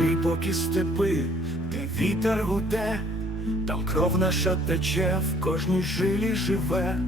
глибокі степи, де вітер гуде, там кров наша тече, в кожній жилі живе,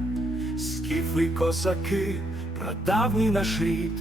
скіфи козаки, прадавній наш рід,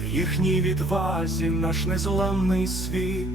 в їхній відвазі наш незламний світ.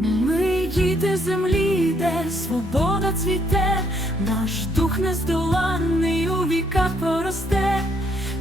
Ми діти землі, де свобода цвіте, наш дух нездоланний у віках поросте,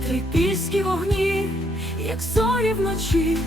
трипільські вогні, як зорі вночі,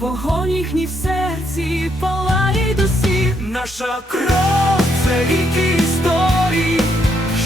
вогонь їхній в серці палає досі. Наша кров це ріки історії,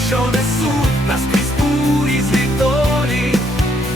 що несуть нас крізь бурі злі долі.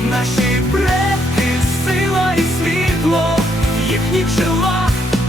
Наші предки, сила і світло, в їхніх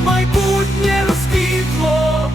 майбутнє розквітло.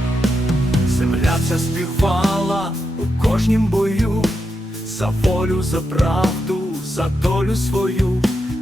Земля ця співала у кожнім бою, за волю, за правду, за долю свою,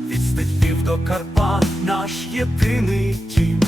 від степів до Карпат наш єдиний тім,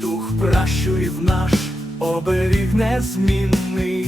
дух пращурів наш оберіг незмінний.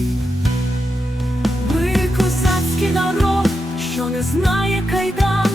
Ми козацький народ, що не знає кайдан,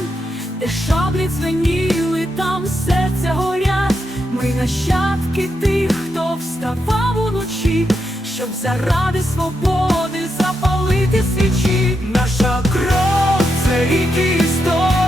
де шаблі дзвеніли, там серця горять. Ми нащадки тих, хто вставав уночі, щоб заради свободи запалити свічі. Наша кров це ріки історії,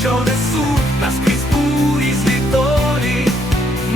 що несуть нас крізь бурі долі.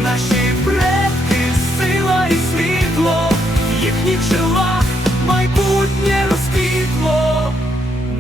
Наші предки, сила і світло, їхніх жилах майбутнє розквітло.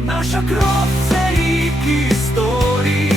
Наша кров це ріки історії,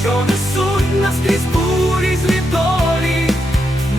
що несуть нас крізь бурі долі.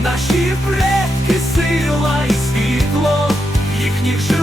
Наші предки, сила і світло, їхніх жилах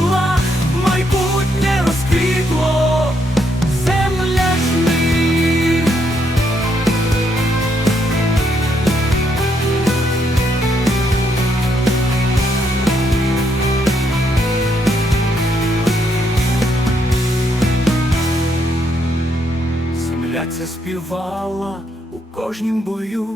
Земля ця співала у кожнім бою,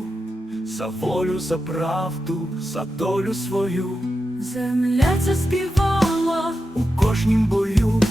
за волю, за правду, за долю свою, Земля ця співала, у кожнім бою,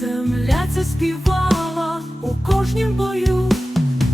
земля співала у кожнім бою,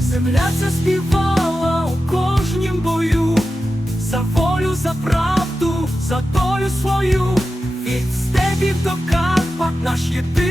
земля співала у кожнім бою, за волю, за правду, за долю свою, від степів до Карпат наш єдиний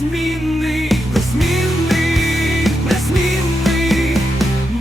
незмінний, незмінний, незмінний.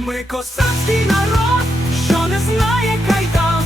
Ми козацький народ, що не знає кайдан,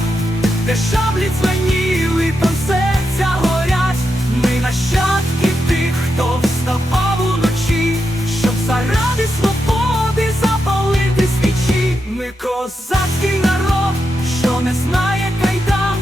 де шаблі дзвеніли, там серця горять. Ми нащадки тих, хто вставав уночі, щоб заради свободи запалити свічі. Ми козацький народ, що не знає кайдан,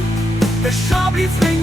де шаблі дзвеніли,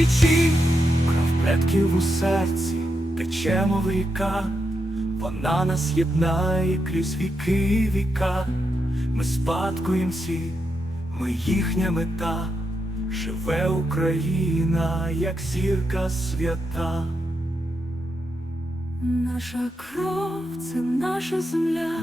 свічі. Кров предків у серці течемо в віка, вона нас єднає крізь віки віка. Ми спадкуємці, ми їхня мета, живе Україна, як зірка свята. наша кров це наша земля,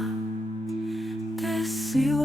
де сила.